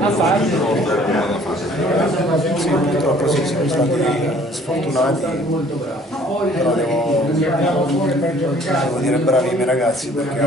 a fare da fare. Sì, purtroppo sì, siamo stati sfortunati, però devo, devo dire bravi i miei ragazzi perché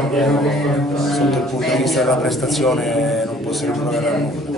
sotto il punto di vista della prestazione non posso rimproverare nulla.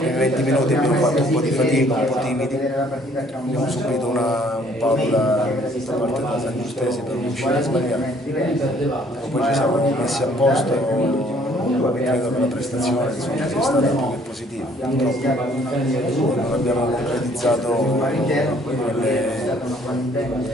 Nei 20 minuti abbiamo fatto un po' di fatica, un po' timidi, abbiamo subito una, un paulo da, parte della San Giustesi per un'uscita sbagliata, poi ci siamo messi a posto credo che la prestazione insomma, sia stata positiva. Purtroppo non abbiamo concretizzato quelle due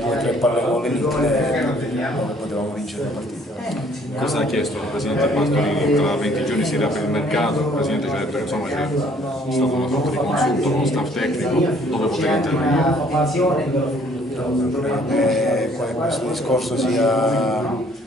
o tre palle gol nitide dove potevamo vincere la partita. Cosa ha chiesto il Presidente Bartolini? Tra 20 giorni si riapre il mercato, il Presidente ci ha detto che insomma c'è stato una sorta di consulto con lo staff tecnico dove poter intervenire. Eh, questo discorso sia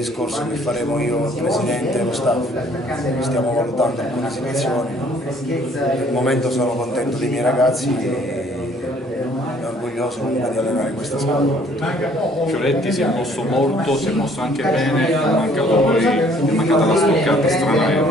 discorso che faremo io, il Presidente e lo staff. Stiamo valutando alcune situazioni. Al momento sono contento dei miei ragazzi e orgoglioso comunque di allenare questa squadra. Fioretti si è mosso molto, si è mosso anche bene, è, poi, è mancata la stoccata stranamente.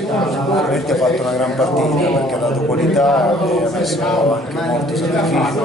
Fioretti ha fatto una gran partita perché ha dato qualità e ha messo anche molto sacrificio.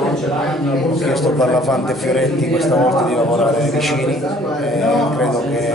Ho chiesto al Parlafante Fioretti questa volta di lavorare vicini e credo che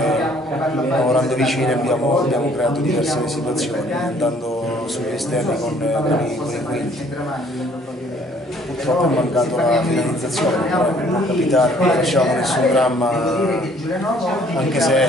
lavorando vicini abbiamo, abbiamo creato diverse situazioni, andando sugli esterni con, con i quinti purtroppo è mancato la finalizzazione, può capitare, non facciamo nessun dramma, anche se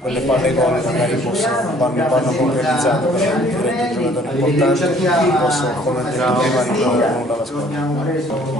quelle palle gol magari possono, vanno, vanno concretizzate, però diventa un giocatore importante, posso, come detto prima, risolvere nulla alla squadra.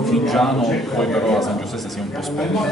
Fingiano, poi però la San Giuseppe si è un po' spento.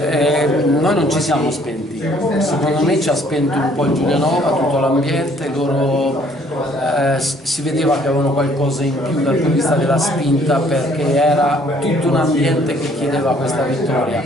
Eh, noi non ci siamo spenti, secondo me ci ha spento un po' il Giulianova, tutto l'ambiente, loro eh, si vedeva che avevano qualcosa in più dal punto di vista della spinta perché era tutto un ambiente che chiedeva questa vittoria.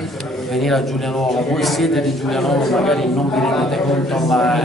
Venire a Giulianova, voi siete di Giulianova, magari non vi rendete conto ma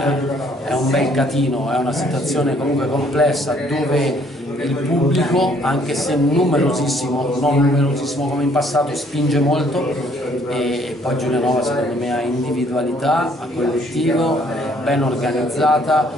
è un bel catino, è una situazione comunque complessa dove il pubblico, anche se numerosissimo, non numerosissimo come in passato, spinge molto. E poi Giulianova secondo me ha individualità, ha collettivo, è ben organizzata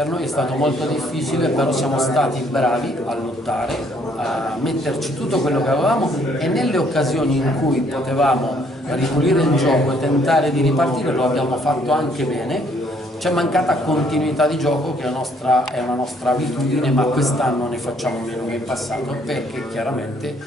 per noi è stato molto difficile, però siamo stati bravi a lottare, a metterci tutto quello che avevamo e nelle occasioni in cui potevamo ripulire il gioco e tentare di ripartire lo abbiamo fatto anche bene c'è mancata continuità di gioco che è una nostra, è una nostra abitudine, ma quest'anno ne facciamo meno che in passato perché chiaramente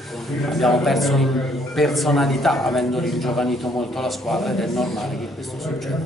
abbiamo perso in personalità avendo rigiovanito molto la squadra ed è normale che questo succeda.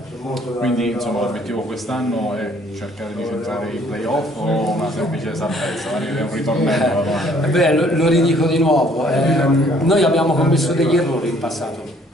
Quindi insomma l'obiettivo quest'anno è cercare di centrare i playoff o una semplice salvezza? È un ritornello? Eh, beh, lo, lo, ridico di nuovo, eh, noi abbiamo commesso degli errori in passato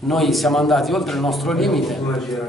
noi siamo andati oltre il nostro limite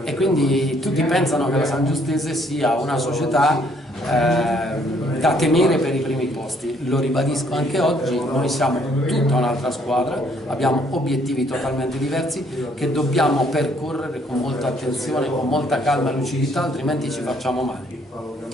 e quindi tutti pensano che la San Giustese sia una società eh, da temere per i primi posti. Lo ribadisco anche oggi, noi siamo tutta un'altra squadra, abbiamo obiettivi totalmente diversi che dobbiamo percorrere con molta attenzione, con molta calma e lucidità, altrimenti ci facciamo male.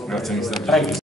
Grazie. Prego.